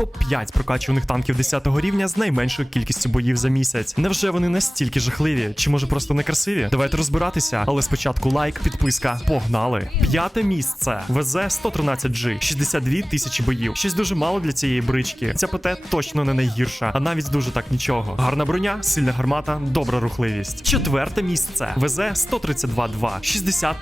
Топ-5 прокачуваних танків 10 рівня з найменшою кількістю боїв за місяць. Невже вони настільки жахливі? Чи може просто некрасиві? Давайте розбиратися. Але спочатку лайк, підписка. Погнали! П'яте місце. ВЗ 113G, 62 тисячі боїв. Щось дуже мало для цієї брички. Ця ПТ точно не найгірша, а навіть дуже так нічого. Гарна броня, сильна гармата, добра рухливість. Четверте місце. ВЗ 132-2, 60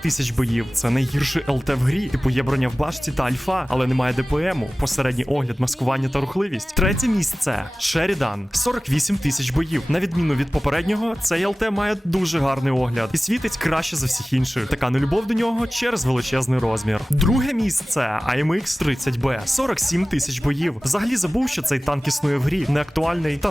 тисяч боїв. Це найгірший ЛТ в грі. Типу є броня в башті та альфа, але немає ДПМу, посередній огляд, маскування та рухливість. Третє місце. Шерідан 48 тисяч боїв. На відміну від попереднього, цей ЛТ має дуже гарний огляд і світить краще за всіх інших. Така нелюбов до нього через величезний розмір. Друге місце AMX 30B 47 тисяч боїв. Взагалі забув, що цей танк існує в грі, неактуальний та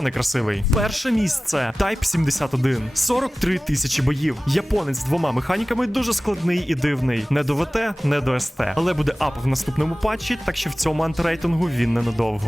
некрасивий. Перше місце Type 71 43 тисячі боїв. Японець з двома механіками дуже складний і дивний. Не до ВТ, не до СТ. Але буде ап в наступному патчі, так що в цьому антирейтингу він ненадовго.